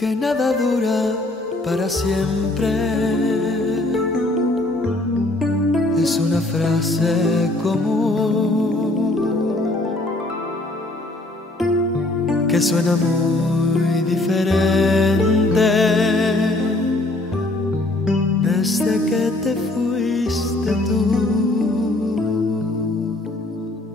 que nada dura para siempre. Es una frase común que suena muy diferente desde que te fuiste tú.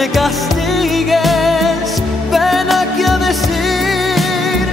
Me castigues, ven aquí a decir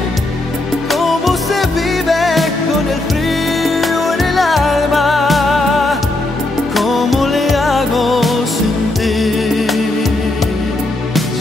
cómo se vive con el frío en el alma, cómo le hago sin ti,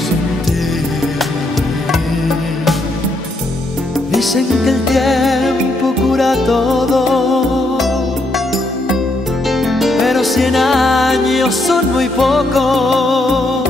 sin ti. Dicen que el tiempo cura todo, pero cien años son muy pocos,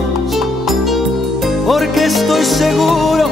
porque estoy seguro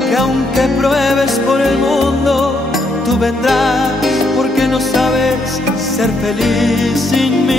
que aunque pruebes por el mundo, tú vendrás, porque no sabes ser feliz sin mí.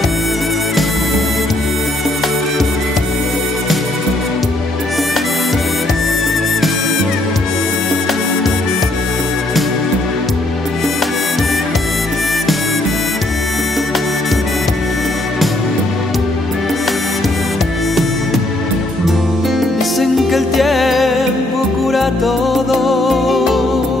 Todo,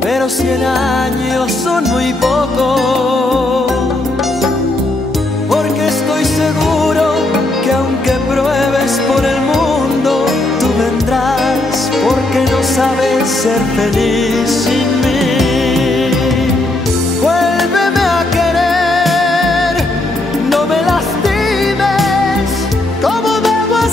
pero cien años son muy pocos, porque estoy seguro que aunque pruebes por el mundo, tú vendrás, porque no sabes ser feliz sin mí.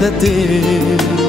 da teu